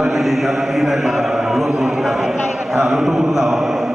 ก็ยินดีครับที่ได้มาร่วมทุนกับอ่าลูกทุ่งของเรา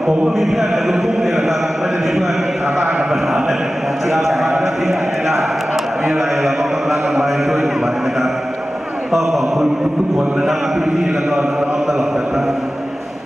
ผมก็มีเพื่อนในลูกทุ่งเนี่ยนะครับไม่ได้มีเพื่อนชาวบ้านธรรมดาเนี่ยเราสามารถที่ไหนไม่ได้มีอะไรเราก็ต้องรักกันไว้ช่วยกันไว้นะครับก็ขอบคุณทุกคนนะครับพี่ๆแล้วก็น้องตลอดนะครับ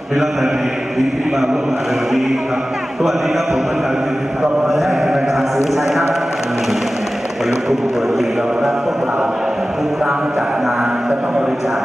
เวลาแต่นี้ที่มาร่วมงานในวันนี้ครับสวัสดีครับผมอาจารย์จิตรปรบมือให้ประชาซื้อใช้ครับนี่เป็นลูกกลุ่มตัวจริงเรารักพวกเราทุกครั้งจัดงานจะต้องบริจาค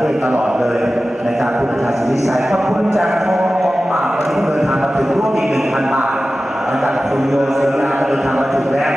ด้วยตลอดเลยในการผู้ประชาซื้อใช้ขอบคุณจากทองกองปราบวันนี้เดินทางมาถึงร่วมอีกหนึ่งพันบาทนะครับคุณโยเซอร์นาเดินทางมาถึงแล้ว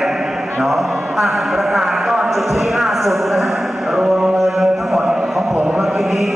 เนาะอะประกาศก้อนจุดที่ล่าสุดนะฮะรวมเงินทั้งหมดของผมเมื่อกี้นี้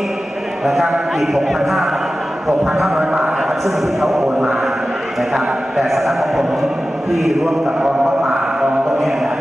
นะครับอีก6,500 6,500 บาทนะครับซึ่งที่เขาโอนมานะครับ แต่สำหรับของผมที่ร่วมกับกองพระป่ากองพวเนี้ยนะ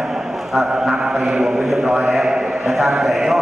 นับไปรวมไปเรียบร้อยแล้วนะครับแต่ยอด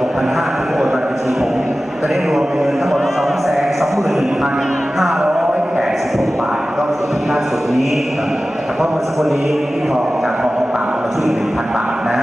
6,500ที่โอนมาบัญชีผมตอนนี้รวมเป็นเงินทั้งหมด221,586 บาทก็คือที่ล่าสุดนี้แต่เฉพาะเมื่อสักครู่นี้ที่ทองจากกองพระป่ามาช่วย1,000 บาทนะ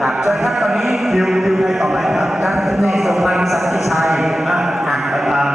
ครับเชิญครับตอนนี้คิวคิวใครต่อไปครับท่านในสมพันธ์สันติชัยอะอ่านไปตาม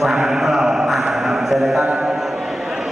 หลังของเราอ่านครับเชิญเลยครับ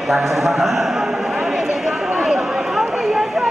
การชมว่านะเขาไปเยอะช่ว